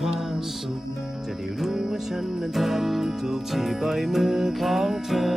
ความสุข จะได้รู้ว่าฉันนั้นทำถูกที่ปล่อยมือของเธอ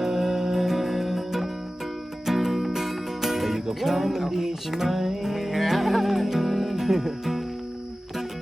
ไปอยู่กับเขามันดีใช่ไหม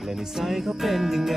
และนิสัยเขาเป็นยังไง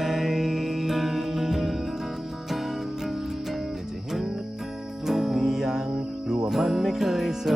รู้ว่ามันไม่เคยส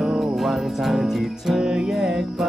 ว่างทางที่เธอแยกไป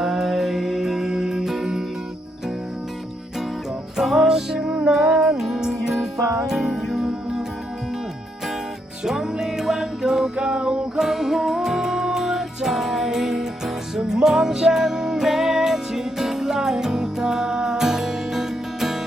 นั้นยังฟังอยู่ชมในวันเก่าๆของหัวใจ สมองฉันแม้ที่จะใกล่ตาย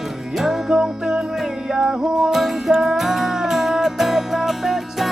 ก็ยังคงตื่นไว้อย่าห่วงเธอแต่กเป็นใจ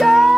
ฉัน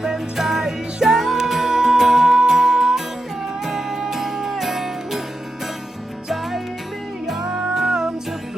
เป็นใจ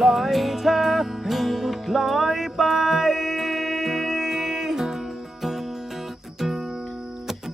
ลอยเธอให้หลุดลอยไป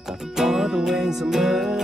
แต่พตัวเองเสมอ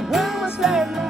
the bloom was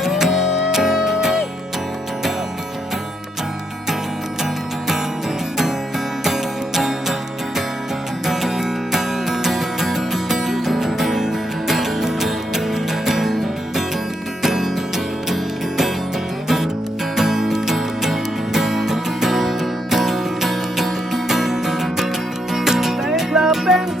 been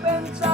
เป็นใจ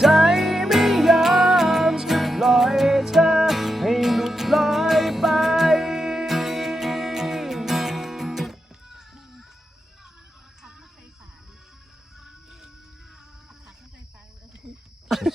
ฉันไม่ยอมปล่อยเธอให้หลุดลอยไป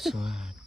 สวัส